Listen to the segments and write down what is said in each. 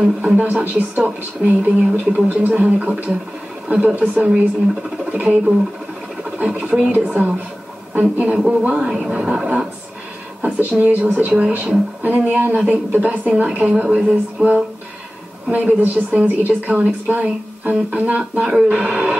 and, and that actually stopped me being able to be brought into the helicopter. But for some reason, the cable freed itself. And, you know, well, why? You know, that, that's, that's such an unusual situation. And in the end, I think the best thing that I came up with is, well, maybe there's just things that you just can't explain. And, and that, that really...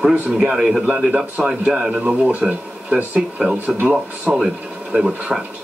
Bruce and Gary had landed upside down in the water. Their seatbelts had locked solid. They were trapped.